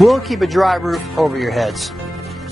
We'll keep a dry roof over your heads.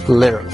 Literally.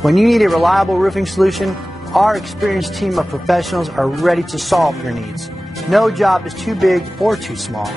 When you need a reliable roofing solution, our experienced team of professionals are ready to solve your needs. No job is too big or too small.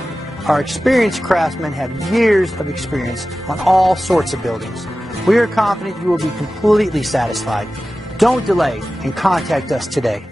Our experienced craftsmen have years of experience on all sorts of buildings. We are confident you will be completely satisfied. Don't delay and contact us today.